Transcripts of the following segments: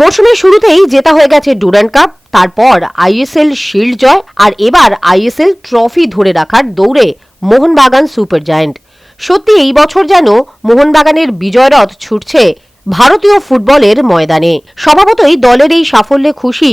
মৌসুমের শুরুতেই জেতা হয়ে গেছে ডুরান্ড কাপ, তারপর আইএসএল শিল্ড জয়, আর এবার আইএসএল ট্রফি ধরে রাখার দৌড়ে মোহনবাগান সুপার জায়ান্ট। সত্যি এই বছর যেন মোহনবাগানের বিজয়রথ ছুটছে ভারতীয় ফুটবলের ময়দানে। স্বভাবতই দলের এই সাফল্যে খুশি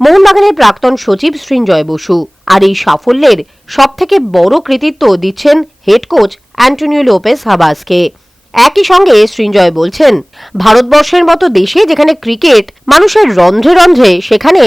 মোহনবাগানের প্রাক্তন সচিব সৃঞ্জয় বসু। আর এই সাফল্যের সবথেকে বড় কৃতিত্ব দিচ্ছেন হেড কোচ অ্যান্টনিও লোপেস হাবাসকে। একই সঙ্গে সৃঞ্জয় বলছেন, ভারতবর্ষের মতো দেশে যেখানে ক্রিকেট মানুষের রন্ধ্রে রন্ধ্রে, সেখানে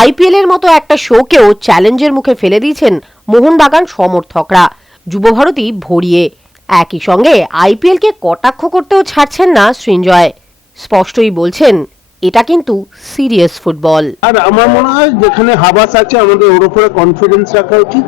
আইপিএল এর মতো একটা শোকেও চ্যালেঞ্জের মুখে ফেলে দিয়েছেন মোহনবাগান সমর্থকরা। যুবভারতী ভরিয়ে। একই সঙ্গে আইপিএল কে কটাক্ষ করতেও ছাড়ছেন না সৃঞ্জয় স্পষ্টই বলছেন, এটা কিন্তু সিরিয়াস ফুটবল। আর আমার মনে হয় যেখানে হাবাস আছে, আমাদের ওর উপরে কনফিডেন্স রাখা উচিত।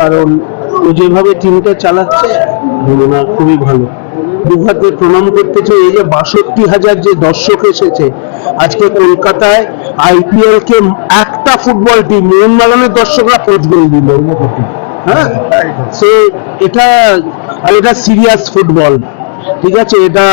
কারণ ও যেভাবে টিমটা চালাচ্ছে খুবই ভালো। দুহাতে প্রণাম করতে চাই এই যে বাষট্টি হাজার যে দর্শক এসেছে, আজকে কলকাতায় আইপিএল কে একটা ফুটবল টিম মোহনবাগানের দর্শকরা কোচ গোল দিল হ্যাঁ? এটা, আর এটা সিরিয়াস ফুটবল, ঠিক আছে? এটা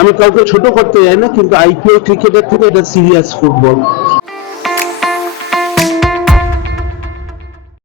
আমি কাউকে ছোট করতে যাই না, কিন্তু আইপিএল ক্রিকেটের থেকে এটা সিরিয়াস ফুটবল।